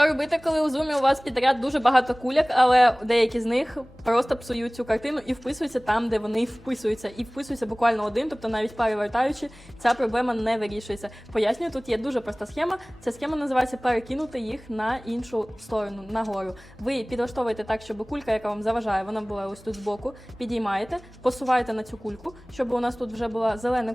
Що робити, коли у зумі у вас підряд дуже багато куляк, але деякі з них просто псують цю картину і вписуються там, де вони вписуються, і вписуються буквально один, тобто навіть перевертаючи, ця проблема не вирішується. Пояснюю, тут є дуже проста схема. Ця схема називається перекинути їх на іншу сторону, нагору. Ви підлаштовуєте так, щоб кулька, яка вам заважає, вона була ось тут збоку. Підіймаєте, посуваєте на цю кульку, щоб у нас тут вже була зелена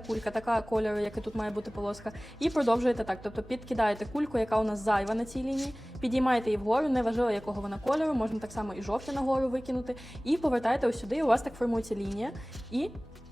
кулька, така кольору, яка тут має бути полоска, і продовжуєте так. Тобто підкидаєте кульку, яка у нас зайва на цій лінії, підіймаєте її вгору, неважливо якого вона кольору, можна так само і жовте нагору викинути, і повертаєте ось сюди. і У вас так формується лінія. І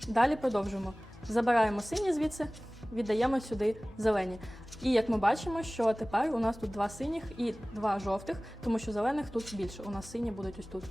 далі продовжуємо. Забираємо синє звідси, віддаємо сюди зелені. І як ми бачимо, що тепер у нас тут два синіх і два жовтих, тому що зелених тут більше. У нас сині будуть ось тут.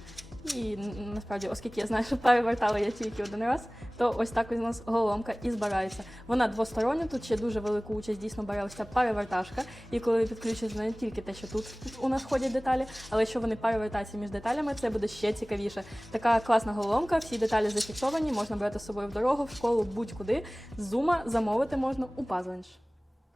І насправді, оскільки я знаю, що перевертала я тільки один раз, то ось так у нас головоломка і збирається. Вона двостороння, тут ще дуже велику участь дійсно бере ось ця переверташка. І коли ви підключите не тільки те, що тут у нас ходять деталі, але що вони перевертаються між деталями, це буде ще цікавіше. Така класна головоломка, всі деталі зафіксовані, можна брати з собою в дорогу, в школу, будь-куди. Зума замовити можна у Puzzlench.